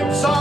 lights on.